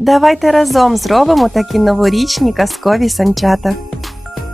Давайте разом зробимо такі новорічні казкові санчата.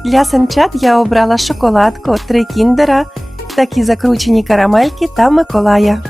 Для санчат я обрала шоколадку, три кіндера, такі закручені карамельки та Миколая.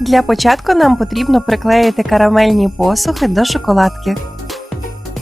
Для початку нам потрібно приклеїти карамельні посухи до шоколадки.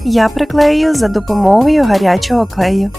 Я приклею за допомогою гарячого клею.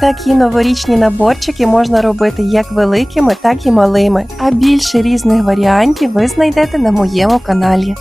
Такі новорічні наборчики можна робити як великими, так і малими, а більше різних варіантів ви знайдете на моєму каналі.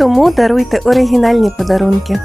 Тому даруйте оригінальні подарунки.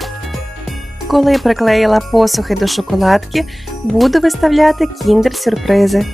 Коли приклеїла посухи до шоколадки, буду виставляти кіндер-сюрпризи.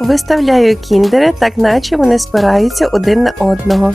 Виставляю кіндери, так наче вони спираються один на одного.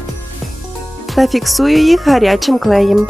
Та фіксую їх гарячим клеєм.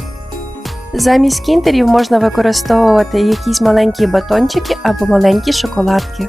Замість кіндерів можна використовувати якісь маленькі батончики або маленькі шоколадки.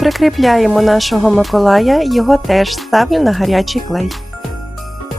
Прикріпляємо нашого Миколая, його теж ставлю на гарячий клей.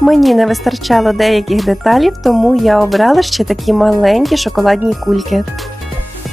Мені не вистачало деяких деталів, тому я обрала ще такі маленькі шоколадні кульки.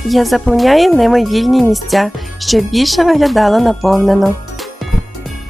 Я заповняю ними вільні місця, щоб більше виглядало наповнено.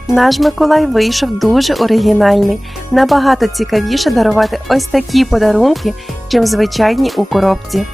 Наш Миколай вийшов дуже оригінальний, набагато цікавіше дарувати ось такі подарунки, чим звичайні у коробці.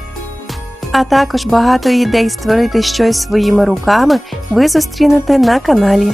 А також багато ідей створити щось своїми руками ви зустрінете на каналі.